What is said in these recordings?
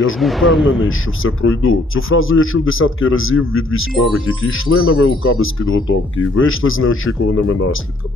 Я ж був впевнений, що все пройду. Цю фразу я чув десятки разів від військових, які йшли на ВЛК без підготовки і вийшли з неочікуваними наслідками.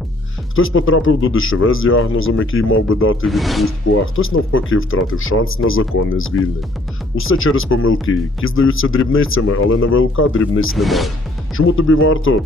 Хтось потрапив до ДШВ з діагнозом, який мав би дати відпустку, а хтось навпаки втратив шанс на законне звільнення. Усе через помилки, які здаються дрібницями, але на ВЛК дрібниць немає. Чому тобі варто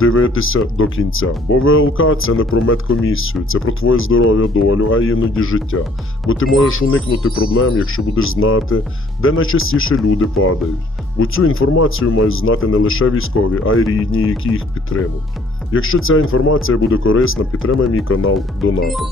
дивитися до кінця? Бо ВЛК це не про медкомісію, це про твоє здоров'я, долю, а іноді життя. Бо ти можеш уникнути проблем, якщо будеш знати, де найчастіше люди падають. Бо цю інформацію мають знати не лише військові, а й рідні, які їх підтримують. Якщо ця інформація буде корисна, підтримай мій канал донатом.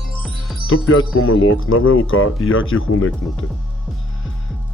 Топ-5 помилок на ВЛК і як їх уникнути.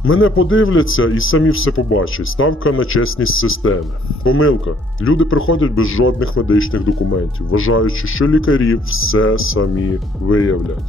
Мене подивляться і самі все побачать. Ставка на чесність системи. Помилка. Люди приходять без жодних медичних документів, вважаючи, що лікарі все самі виявлять.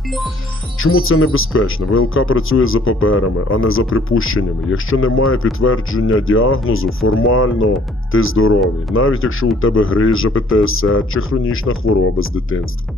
Чому це небезпечно? ВЛК працює за паперами, а не за припущеннями. Якщо немає підтвердження діагнозу, формально ти здоровий, навіть якщо у тебе грижа, ПТСР чи хронічна хвороба з дитинства.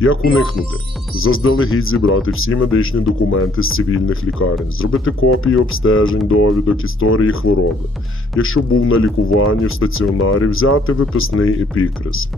Як уникнути? Заздалегідь зібрати всі медичні документи з цивільних лікарень, зробити копії обстежень, довідок, історії хвороби. Якщо був на лікуванні в стаціонарі, взяти виписний епікрис.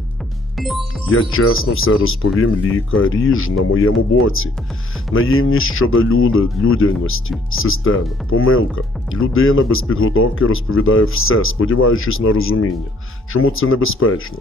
Я чесно все розповім лікарі ж на моєму боці. Наївність щодо люди, людяності, системи, помилка. Людина без підготовки розповідає все, сподіваючись на розуміння. Чому це небезпечно?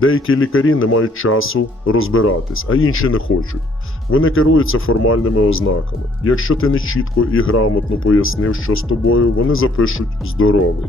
Деякі лікарі не мають часу розбиратись, а інші не хочуть. Вони керуються формальними ознаками. Якщо ти не чітко і грамотно пояснив, що з тобою, вони запишуть здоровий.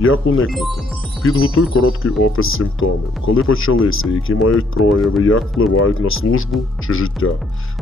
Як уникнути? Підготуй короткий опис симптомів, коли почалися, які мають прояви, як впливають на службу чи життя.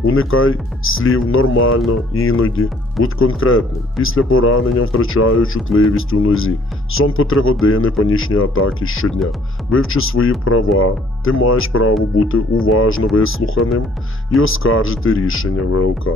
Уникай слів нормально, іноді, будь конкретним. Після поранення втрачаю чутливість у нозі. Сон по 3 години, панічні атаки щодня. Вивчи свої права. Ти маєш право бути уважно вислуханим і оскаржити рішення ВЛК.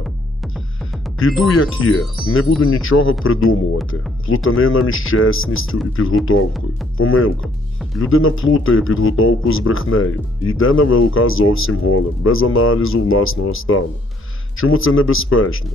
Піду як є, не буду нічого придумувати. Плутанина між чесністю і підготовкою. Помилка. Людина плутає підготовку з брехнею і йде на ВЛК зовсім голим, без аналізу власного стану. Чому це небезпечно?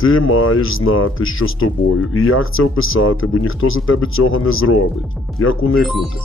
Ти маєш знати, що з тобою, і як це описати, бо ніхто за тебе цього не зробить. Як уникнути?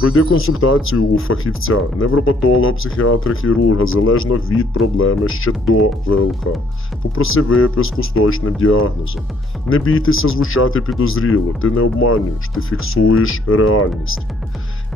Пройди консультацію у фахівця, невропатолога, психіатра, хірурга, залежно від проблеми ще до ВЛК. Попроси виписку з точним діагнозом. Не бійтеся звучати підозріло, ти не обманюєш, ти фіксуєш реальність.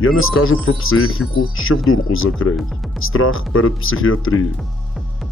Я не скажу про психіку, що в дурку закриють. Страх перед психіатрією.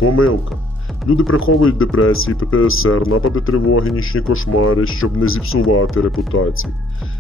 Помилка. Люди приховують депресії, ПТСР, напади тривоги, нічні кошмари, щоб не зіпсувати репутацію.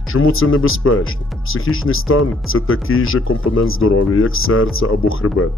Чому це небезпечно? Психічний стан це такий же компонент здоров'я, як серце або хребет.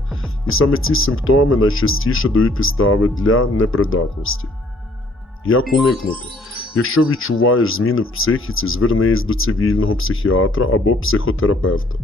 І саме ці симптоми найчастіше дають підстави для непридатності. Як уникнути? Якщо відчуваєш зміни в психіці, звернись до цивільного психіатра або психотерапевта.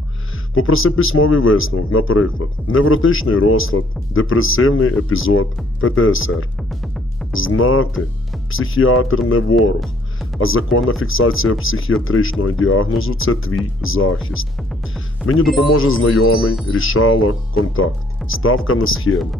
Попроси письмовий висновок, наприклад, невротичний розлад, депресивний епізод, ПТСР. Знати, психіатр не ворог, а законна фіксація психіатричного діагнозу це твій захист. Мені допоможе знайомий, рішало, контакт, ставка на схеми.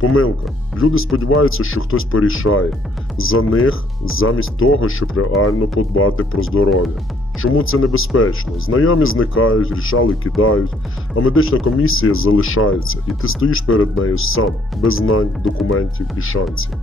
Помилка. Люди сподіваються, що хтось порішає за них замість того, щоб реально подбати про здоров'я. Чому це небезпечно? Знайомі зникають, рішали кидають, а медична комісія залишається, і ти стоїш перед нею сам, без знань, документів і шансів.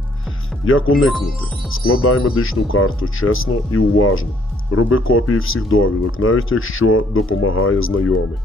Як уникнути? Складай медичну карту чесно і уважно. Роби копії всіх довідок, навіть якщо допомагає знайомий.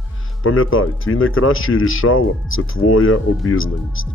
Пам'ятай, твій найкращий рішало це твоя обізнаність.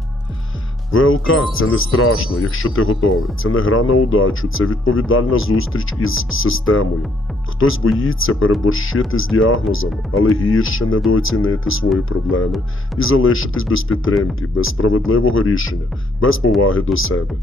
ВЛК це не страшно, якщо ти готовий. Це не гра на удачу, це відповідальна зустріч із системою. Хтось боїться переборщити з діагнозами, але гірше недооцінити свої проблеми і залишитись без підтримки, без справедливого рішення, без поваги до себе.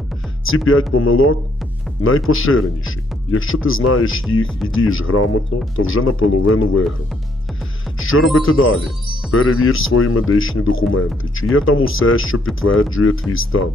Ці п'ять помилок найпоширеніші. Якщо ти знаєш їх і дієш грамотно, то вже наполовину виграв. Що робити далі? Перевір свої медичні документи, чи є там усе, що підтверджує твій стан.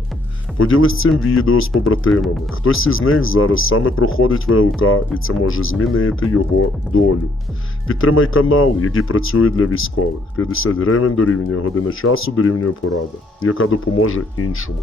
Поділись цим відео з побратимами. Хтось із них зараз саме проходить ВЛК і це може змінити його долю. Підтримай канал, який працює для військових. 50 гривень дорівнює година часу, дорівнює порада, яка допоможе іншому.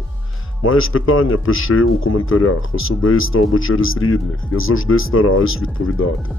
Маєш питання, пиши у коментарях, особисто або через рідних. Я завжди стараюсь відповідати.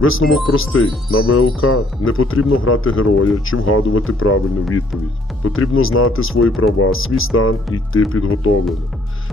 Висновок простий: на ВЛК не потрібно грати героя чи вгадувати правильну відповідь. Потрібно знати свої права, свій стан і йти підготовлено.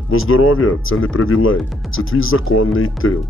Бо здоров'я це не привілей, це твій законний тил.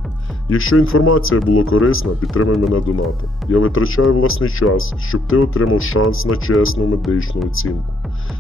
Якщо інформація була корисна, підтримай мене донатом. Я витрачаю власний час, щоб ти отримав шанс на чесну медичну оцінку.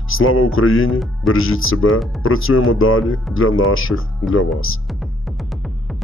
Слава Україні! Бережіть себе, працюємо далі для наших, для вас.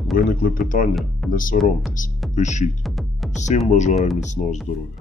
Виникли питання? Не соромтесь, пишіть. Всім бажаю міцного здоров'я.